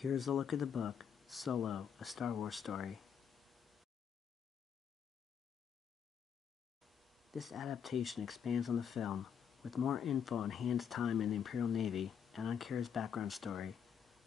Here's a look at the book, Solo, A Star Wars Story. This adaptation expands on the film, with more info on Han's time in the Imperial Navy and on Qi'ra's background story,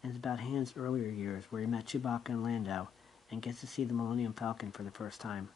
and it's about Han's earlier years where he met Chewbacca and Lando and gets to see the Millennium Falcon for the first time.